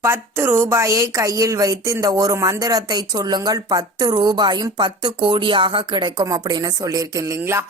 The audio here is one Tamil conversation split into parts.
பத்து ரூபாயை கையில் வைத்து இந்த ஒரு மந்திரத்தை சொல்லுங்கள். பத்து ரூபாயும் பத்து கோடியாக கிடைக்கும் அப்படின்னு சொல்லியிருக்கேன் இல்லைங்களா?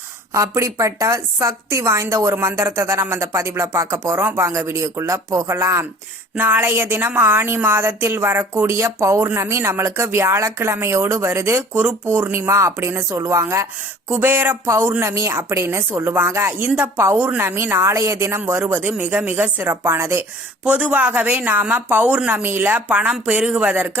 அப்படிப்பட்ட சக்தி வாய்ந்த ஒரு மந்திரத்தை தான் நம்ம அந்த பதிவில் பார்க்க போறோம். வாங்க வீடியோக்குள்ள போகலாம். நாளைய தினம் ஆனி மாதத்தில் வரக்கூடிய பௌர்ணமி நம்மளுக்கு வியாழக்கிழமையோடு வருது. குரு பூர்ணிமா அப்படின்னு சொல்லுவாங்க. குபேர பௌர்ணமி அப்படின்னு சொல்லுவாங்க. இந்த பௌர்ணமி நாளைய தினம் வருவது மிக மிக சிறப்பானது. பொதுவாகவே நாம பௌர்ணமியில பணம் பெருகுவதற்கு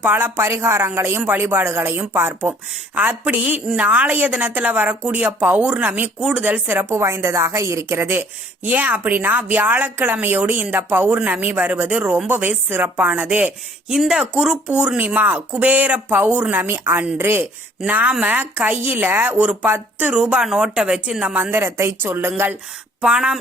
பல பரிகாரங்களையும் வழிபாடுகளையும் பார்ப்போம். அப்படி நாளைய தினத்துல வரக்கூடிய பௌர்ணமி கூடுதல் சிறப்பு வாய்ந்ததாக இருக்கிறது. ஏன் அப்படின்னா வியாழக்கிழமையோடு இந்த பௌர்ணமி வருவது ரொம்பவே சிறப்பானது. இந்த குரு பூர்ணிமா குபேர பௌர்ணமி அன்று நாம கையில ஒரு பத்து ரூபாய் நோட்டை வச்சு இந்த மந்திரத்தை சொல்லுங்கள். பணம்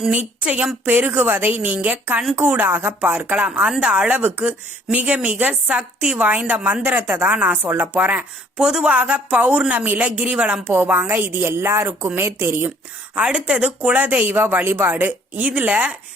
நிச்சயம் பெருகுவதை நீங்க கண்கூடாக பார்க்கலாம். அந்த அளவுக்கு மிக மிக சக்தி வாய்ந்த மந்திரத்தை தான் நான் சொல்ல போறேன். பொதுவாக பௌர்ணமியில கிரிவலம் போவாங்க. இது எல்லாருக்குமே தெரியும். அடுத்தது குலதெய்வ வழிபாடு. இதுல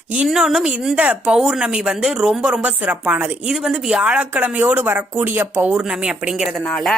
இன்னொன்னும் இந்த பௌர்ணமி வந்து ரொம்ப ரொம்ப சிறப்பானது. இது வந்து வியாழக்கிழமையோடு வரக்கூடிய பௌர்ணமி அப்படிங்கிறதுனால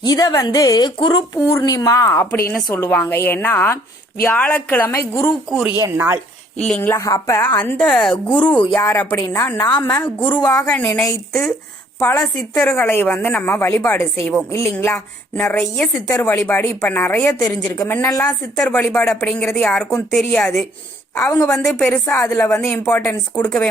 இத வந்து குரு பூர்ணிமா அப்படின்னு சொல்லுவாங்க. ஏன்னா வியாழக்கிழமை குரு கூறிய நாள். இல்லைங்களா? அப்ப அந்த குரு யார் அப்படின்னா நாம குருவாக நினைத்து பல சித்தர்களை வந்து நம்ம வழிபாடு செய்வோம். இல்லைங்களா? நிறைய சித்தர் வழிபாடு இப்ப நிறைய தெரிஞ்சிருக்கு. முன்னெல்லாம் சித்தர் வழிபாடு அப்படிங்கிறது யாருக்கும் தெரியாது. அவங்க வந்து பெருசா அதுல வந்து இம்பார்ட்டன்ஸ் கொடுக்கவே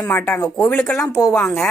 மாட்டாங்க. கோவிலுக்கெல்லாம் போவாங்க.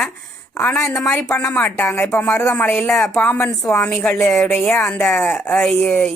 ஆனால் இந்த மாதிரி பண்ண மாட்டாங்க. இப்போ மருதமலையில் பாம்பன் சுவாமிகளுடைய அந்த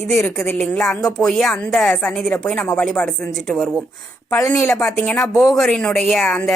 இது இருக்குது இல்லைங்களா? அங்கே போய் அந்த சந்நிதியில் போய் நம்ம வழிபாடு செஞ்சுட்டு வருவோம். பழனியில் பார்த்தீங்கன்னா போகரினுடைய அந்த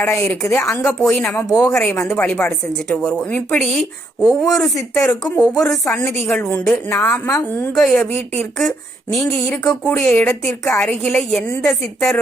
இடம் இருக்குது. அங்கே போய் நம்ம போகரை வந்து வழிபாடு செஞ்சுட்டு வருவோம். இப்படி ஒவ்வொரு சித்தருக்கும் ஒவ்வொரு சந்நிதிகள் உண்டு. நாம் உங்கள் வீட்டிற்கு நீங்கள் இருக்கக்கூடிய இடத்திற்கு அருகில எந்த சித்தர்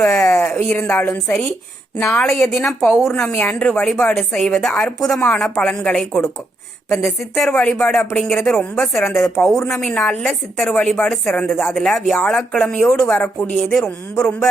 இருந்தாலும் சரி நாளைய தினம் பௌர்ணமி அன்று வழிபாடு செய்வது அற்புதமான பலன்களை கொடுக்கும். இப்போ இந்த சித்தர் வழிபாடு அப்படிங்கிறது ரொம்ப சிறந்தது. பௌர்ணமி நாளில் சித்தர் வழிபாடு சிறந்தது. அதில் வியாழக்கிழமையோடு வரக்கூடியது ரொம்ப ரொம்ப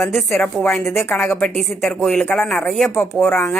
வந்து சிறப்பு வாய்ந்தது. கனகப்பட்டி சித்தர் கோயிலுக்கெல்லாம் நிறைய இப்போ போகிறாங்க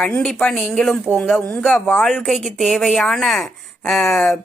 கண்டிப்பாக நீங்களும் போங்க. உங்கள் வாழ்க்கைக்கு தேவையான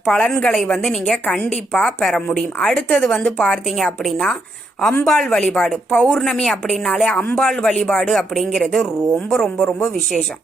பலன்களை வந்து நீங்கள் கண்டிப்பாக பெற முடியும். அடுத்தது வந்து பார்த்தீங்க அப்படின்னா அம்பாள் வழிபாடு. பௌர்ணமி அப்படின்னாலே அம்பாள் வழிபாடு அப்படிங்கிறது ரொம்ப ரொம்ப ரொம்ப விசேஷம்.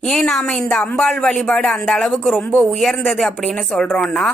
ஏன் நாம் இந்த அம்பாள் வழிபாடு அந்த அளவுக்கு ரொம்ப உயர்ந்தது அப்படின்னு சொல்கிறோன்னா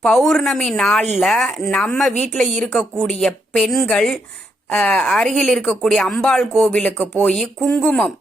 பௌர்ணமி நாளில் நம்ம வீட்டில் இருக்கக்கூடிய பெண்கள் அருகில் இருக்கக்கூடிய அம்பாள் கோவிலுக்கு போய் குங்குமம்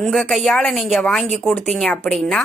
உங்கள் கையால் நீங்கள் வாங்கி கொடுத்தீங்க அப்படின்னா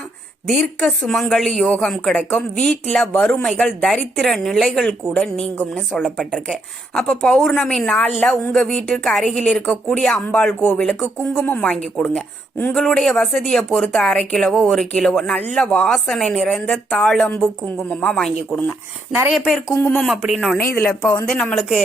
தீர்க்க சுமங்கலி யோகம் கிடைக்கும். வீட்டில் வறுமைகள் தரித்திர நிலைகள் கூட நீங்கும்னு சொல்லப்பட்டிருக்கு. அப்போ பௌர்ணமி நாளில் உங்கள் வீட்டிற்கு அருகில் இருக்கக்கூடிய அம்பாள் கோவிலுக்கு குங்குமம் வாங்கி கொடுங்க. உங்களுடைய வசதியை பொறுத்து அரை கிலோவோ ஒரு கிலோவோ நல்ல வாசனை நிறைந்த தாளம்பு குங்குமமாக வாங்கி கொடுங்க. நிறைய பேர் குங்குமம் அப்படின்னோடனே இதில் இப்போ வந்து நம்மளுக்கு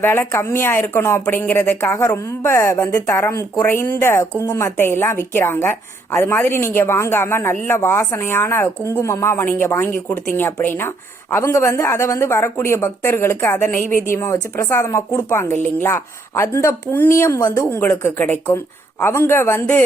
விலை கம்மியாக இருக்கணும் அப்படிங்கிறதுக்காக ரொம்ப வந்து தரம் குறைந்த குங்குமத்தை எல்லாம் விற்கிறாங்க அது மாதிரி நீங்கள் வாங்காமல் நல்ல வாசனையான குங்குமமாக அவன் நீங்கள் வாங்கி கொடுத்தீங்க அப்படின்னா அவங்க வந்து அதை வந்து வரக்கூடிய பக்தர்களுக்கு அதை நெய்வேத்தியமாக வச்சு பிரசாதமாக கொடுப்பாங்க இல்லைங்களா? அந்த புண்ணியம் வந்து உங்களுக்கு கிடைக்கும். அவங்க வந்து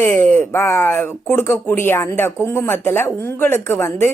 கொடுக்கக்கூடிய அந்த குங்குமத்தில் உங்களுக்கு வந்து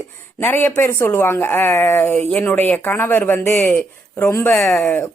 நிறைய பேர் சொல்லுவாங்க என்னுடைய கணவர் வந்து ரொம்ப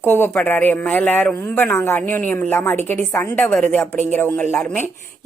கோவப்படுறாரு என் மேலே ரொம்ப நாங்கள் அந்யோன்யம் இல்லாமல் அடிக்கடி சண்டை வருது அப்படிங்கிறவங்க எல்லாருமே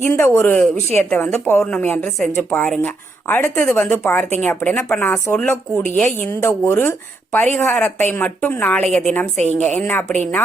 இந்த ஒரு விஷயத்த வந்து பௌர்ணமி அன்று செஞ்சு பாருங்க. அடுத்தது வந்து பார்த்தீங்க அப்படின்னா இப்போ நான் சொல்லக்கூடிய இந்த ஒரு பரிகாரத்தை மட்டும் நாளைய தினம் செய்யுங்க. என்ன அப்படின்னா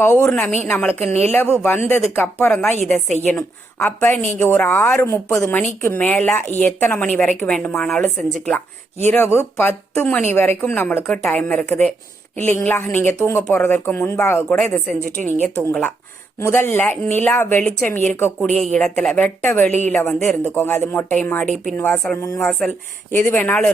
பௌர்ணமி நம்மளுக்கு நிலவு வந்ததுக்கு அப்புறம் தான் இதை செய்யணும். அப்ப நீங்க ஒரு ஆறு முப்பது மணிக்கு மேல எத்தனை மணி வரைக்கும் வேண்டுமானாலும் செஞ்சுக்கலாம். இரவு பத்து மணி வரைக்கும் நம்மளுக்கு டைம் இருக்குது. இல்லைங்களா? நீங்க தூங்க போறதற்கு முன்பாக கூட இதை செஞ்சுட்டு நீங்க தூங்கலாம். முதல்ல நிலா வெளிச்சம் இருக்கக்கூடிய இடத்துல வெட்ட வெளியில வந்து இருந்துக்கோங்க. அது மொட்டை மாடி பின்வாசல் முன்வாசல் எது வேணாலும்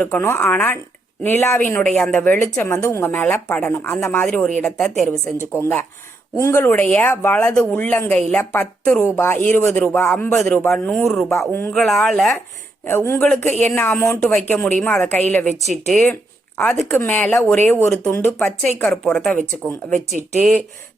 இருக்கணும். ஆனால் நிலாவினுடைய அந்த வெளிச்சம் வந்து உங்க மேல படணும். அந்த மாதிரி ஒரு இடத்தை தேர்வு செஞ்சுக்கோங்க. உங்களுடைய வலது உள்ளங்கையில பத்து ரூபாய் இருபது ரூபா ஐம்பது ரூபா நூறு உங்களால் உங்களால உங்களுக்கு என்ன அமௌண்ட் வைக்க முடியுமோ அதை கையில வச்சுட்டு அதுக்கு மேல ஒரே ஒரு துண்டு பச்சை கற்பூரத்தை வச்சுக்கோங்க வச்சுட்டு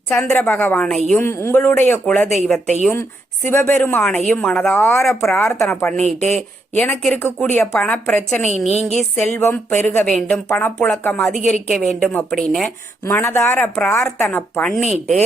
சந்திர பகவானையும் உங்களுடைய குலதெய்வத்தையும் சிவபெருமானையும் மனதார பிரார்த்தனை பண்ணிட்டு எனக்கு இருக்கக்கூடிய பண பிரச்சனை நீங்கி செல்வம் பெருக வேண்டும் பணப்புழக்கம் அதிகரிக்க வேண்டும் அப்படின்னு மனதார பிரார்த்தனை பண்ணிட்டு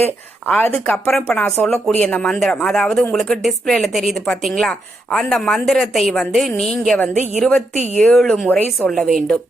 அதுக்கப்புறம் இப்போ நான் சொல்லக்கூடிய இந்த மந்திரம் அதாவது உங்களுக்கு டிஸ்பிளேல தெரியுது பார்த்தீங்களா அந்த மந்திரத்தை வந்து நீங்க வந்து இருபத்தி ஏழு முறை சொல்ல வேண்டும்.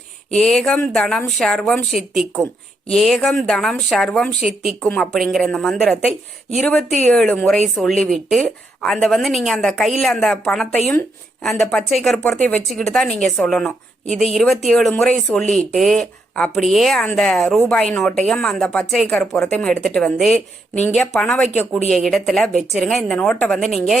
ஏகம் தனம் சர்வம் சித்திக்கும். ஏகம் தனம் சர்வம் சித்திக்கும் அப்படிங்கிற இந்த மந்திரத்தை இருபத்தி ஏழு முறை சொல்லிவிட்டு அந்த வந்து நீங்கள் அந்த கையில் அந்த பணத்தையும் அந்த பச்சை கற்பூரத்தையும் வச்சுக்கிட்டு தான் நீங்கள் சொல்லணும். இது இருபத்தி ஏழு முறை சொல்லிட்டு அப்படியே அந்த ரூபாய் நோட்டையும் அந்த பச்சை கற்பூரத்தையும் எடுத்துட்டு வந்து நீங்க பணம் வைக்கக்கூடிய இடத்துல வச்சிருங்க. இந்த நோட்டை வந்து நீங்க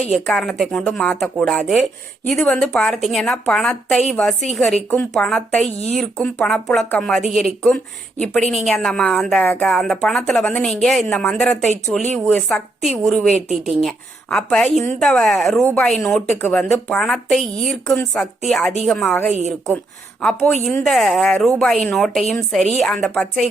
எக்காரணத்தை கொண்டு மாற்றக்கூடாது இது வந்து பார்த்தீங்கன்னா பணத்தை வசீகரிக்கும் பணத்தை ஈர்க்கும் பணப்புழக்கம் அதிகரிக்கும். இப்படி நீங்க அந்த ம- அந்த க- அந்த பணத்துல வந்து நீங்க இந்த மந்திரத்தை சொல்லி உ- சக்தி உருவேத்திட்டீங்க. அப்ப இந்த வ- ரூபாய் நோட்டுக்கு வந்து பணத்தை ஈர்க்கும் சக்தி அதிகமாக இருக்கும். அப்போ இந்த ரூபாய் நோட்டை நோட்டையும் சரி அந்த பச்சை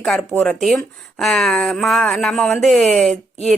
கற்பூரத்தையும் மா- நம்ம வந்து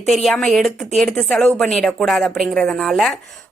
தெரியாமல் எடுத்து எடுத்து செலவு பண்ணிடக்கூடாது அப்படிங்கிறதுனால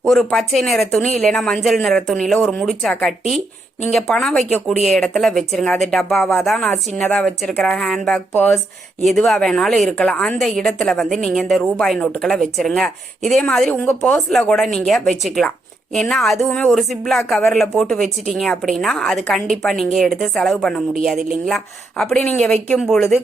ஒரு பச்சை நிற துணி இல்லைன்னா மஞ்சள் நிற துணியில் ஒரு முடிச்சா கட்டி நீங்கள் பணம் வைக்கக்கூடிய இடத்துல வச்சுருங்க. அது டப்பாவாக தான் நான் சின்னதாக வச்சுருக்கிறேன். ஹேண்ட்பேக் பர்ஸ் எதுவாக வேணாலும் இருக்கலாம். அந்த இடத்துல வந்து நீங்கள் இந்த ரூபாய் நோட்டுகளை வச்சுருங்க. இதே மாதிரி உங்கள் பர்ஸில் கூட நீங்கள் வச்சுக்கலாம். ஏன்னா அதுவுமே ஒரு சிப்லா கவரில் போட்டு வச்சிட்டீங்க அப்படின்னா அது கண்டிப்பாக நீங்கள் எடுத்து செலவு பண்ண முடியாது இல்லைங்களா? அப்படி நீங்கள் வைக்கும் பொழுது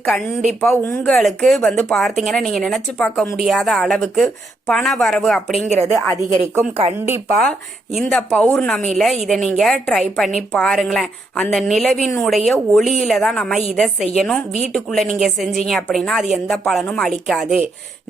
கண்டிப்பாக உங்களுக்கு வந்து பார்த்தீங்கன்னா நீங்கள் நினச்சி பார்க்க முடியாத அளவுக்கு பண வரவு அப்படிங்கிறது அதிகரிக்கும். கண்டிப்பாக இந்த பௌர்ணமியில் இதை நீங்கள் ட்ரை பண்ணி பாருங்களேன். அந்த நிலவினுடைய ஒளியில தான் நம்ம இதை செய்யணும். வீட்டுக்குள்ளே நீங்கள் செஞ்சீங்க அப்படின்னா அது எந்த பலனும் அளிக்காது.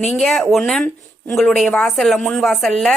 நீங்கள் ஒன்று உங்களுடைய வாசல்ல முன் வாசல்ல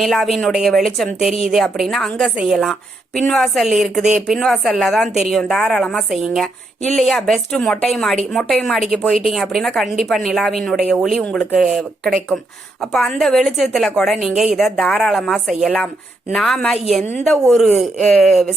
நிலாவினுடைய வெளிச்சம் தெரியுது அப்படின்னா அங்க செய்யலாம். பின்வாசல் இருக்குது பின்வாசல்ல தான் தெரியும். தாராளமா செய்யுங்க. இல்லையா பெஸ்ட் மொட்டை மாடி மொட்டை மாடிக்கு போயிட்டீங்க அப்படின்னா கண்டிப்பா நிலாவினுடைய ஒளி உங்களுக்கு கிடைக்கும். அப்ப அந்த வெளிச்சத்துல கூட நீங்க இதை தாராளமா செய்யலாம். நாம எந்த ஒரு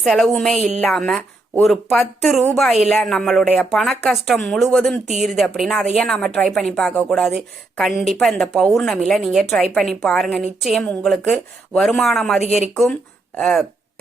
செலவுமே இல்லாம ஒரு பத்து ரூபாயில் நம்மளுடைய பண கஷ்டம் முழுவதும் தீருது அப்படின்னா அதை ஏன் நம்ம ட்ரை பண்ணி பார்க்கக்கூடாது கண்டிப்பாக இந்த பௌர்ணமியில் நீங்கள் ட்ரை பண்ணி பாருங்கள் நிச்சயம் உங்களுக்கு வருமானம் அதிகரிக்கும்.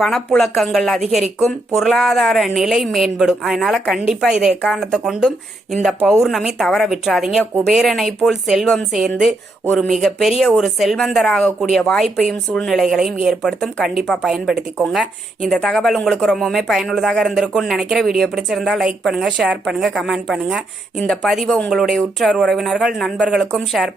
பணப்புழக்கங்கள் அதிகரிக்கும் பொருளாதார நிலை மேம்படும். அதனால கண்டிப்பா இதை எக்காரணத்தை கொண்டும் இந்த பௌர்ணமி தவற விட்டுறாதீங்க. குபேரனை போல் செல்வம் சேர்ந்து ஒரு மிகப்பெரிய ஒரு செல்வந்தராகக்கூடிய வாய்ப்பையும் சூழ்நிலைகளையும் ஏற்படுத்தும். கண்டிப்பா பயன்படுத்திக்கோங்க. இந்த தகவல் உங்களுக்கு ரொம்பவுமே பயனுள்ளதாக இருந்திருக்கும்னு நினைக்கிற வீடியோ பிடிச்சிருந்தா லைக் பண்ணுங்க ஷேர் பண்ணுங்க கமெண்ட் பண்ணுங்க. இந்த பதிவை உங்களுடைய உற்றார் உறவினர்கள் நண்பர்களுக்கும் ஷேர்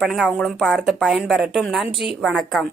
பண்ணுங்க. அவங்களும் பார்த்து பயன்பெறட்டும். நன்றி வணக்கம்.